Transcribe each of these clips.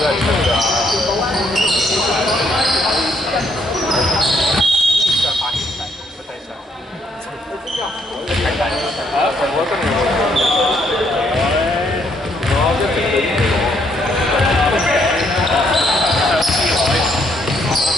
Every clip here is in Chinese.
咪叫咗人出㗎。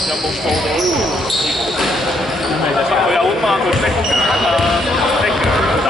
有冇報到？佢有啊嘛，佢 figure 啊嘛，figure 打。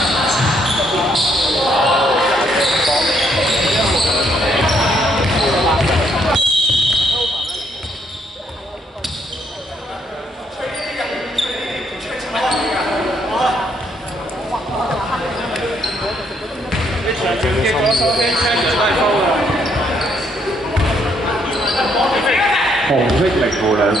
紅色零號兩塊。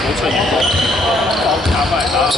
冇出現過，放卡翻嚟打佢。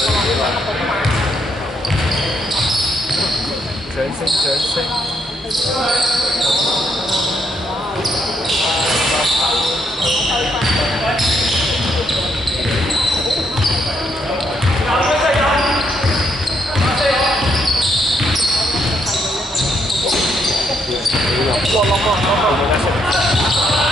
掌聲掌聲。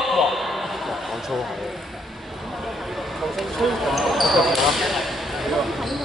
講粗口。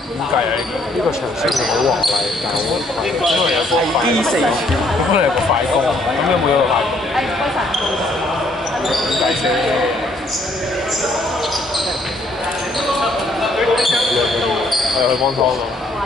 點計？呢個長聲係好華麗，但係我應該有個快機四，可能有個快攻，咁有冇一個快攻？點解先？我又去幫湯咯，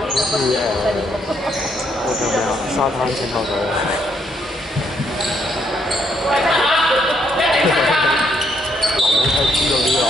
好似誒，我叫咩啊？沙灘拯救隊。流水睇知道呢個。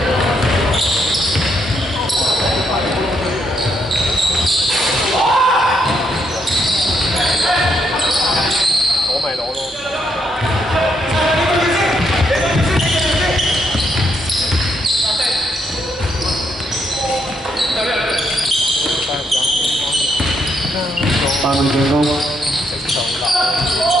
八分進攻。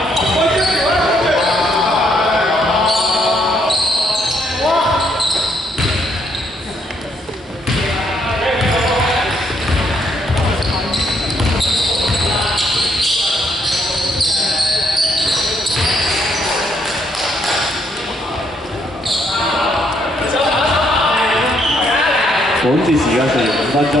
本節時間剩餘五分鐘。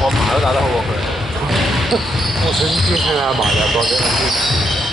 我麻都打得好過佢。我想知睇下麻有多幾多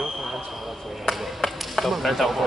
如果佢肯炒得最就唔使走步。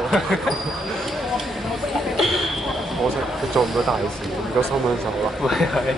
可惜佢做唔到大事，如果收緊手啦佢。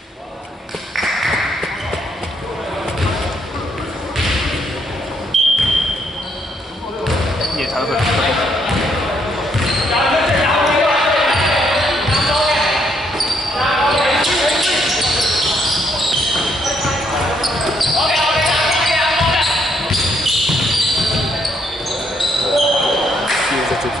想學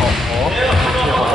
我，有我去，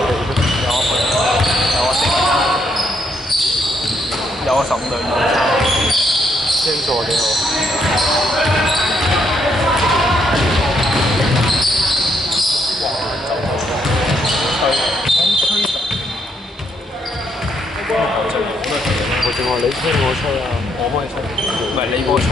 有我食餐，有我十五對午餐，星座幾好。我正話你吹我吹啊，我幫你吹，唔係你幫我吹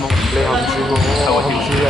咯。你含住我，係我含住你。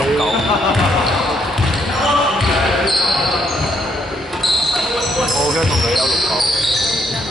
我而家同你有六九，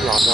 男友。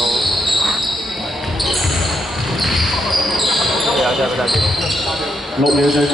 你有隻不得幾六秒最終。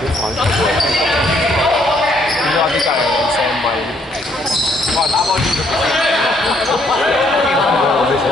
好反覆喎。點解啲隔離有聲咪？哇！打波要我哋寫。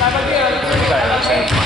啲隔離有聲咪。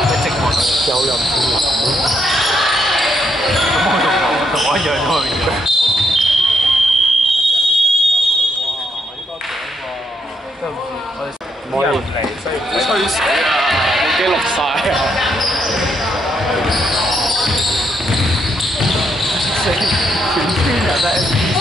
你直望有任天男咯。咁我同同我一樣咯，變咗。唔可以嚟，所以唔使吹水啊！部機錄晒啊！死全村人都 S B C，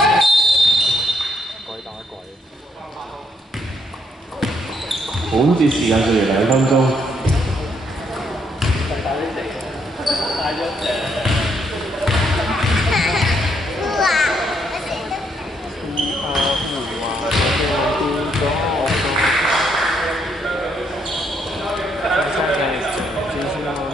鬼打鬼。本節時間剩餘兩分鐘。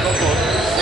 所以寫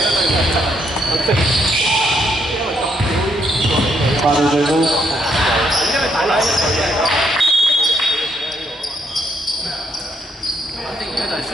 嗰個八秒最終。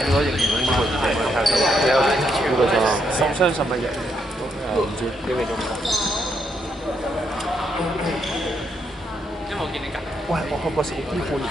如果仍然呢個嘢，你有呢個就十雙十乜嘢？誒唔知呢個中國。因為我見喂，我學過食啲半年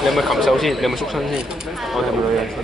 你有冇禽獸先？你有冇畜生先？我有冇女人先？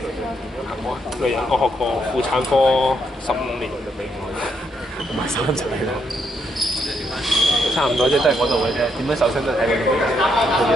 我女人，我學過婦產科十五年。唔係三十年咯。差唔多啫，都係嗰度嘅啫。點樣受傷都係睇嗰度嘅。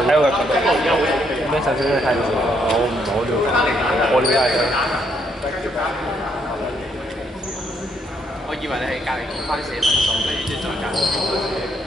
睇我嘅角度。點樣受傷都係睇嗰度。我唔攞呢個。我點解嘅？我以為你係隔離結翻寫分數，跟住再隔離。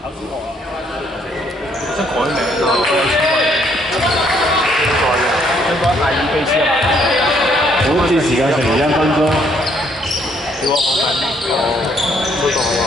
想改名啊！應該嗌爾卑斯啊嘛。本節時間剩餘一分鐘。叫我講緊哦，嗰個好啊。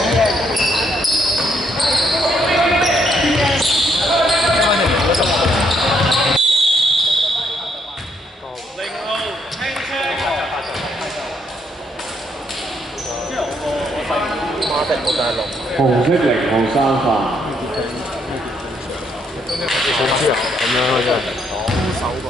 因為你唔嗰十零號輕車。媽的，我就係龍。紅色零號三發。你想知啊？咁樣嘅啫。兇手吧？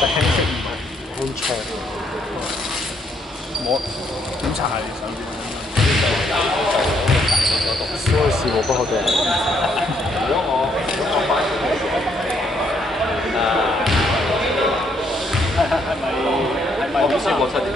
但輕色唔係兇槍。我檢查下你手先。因為事無不可對人。如果我我唔舒服出嚟嘅。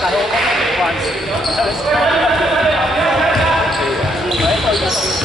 但係我覺得冇關事。một.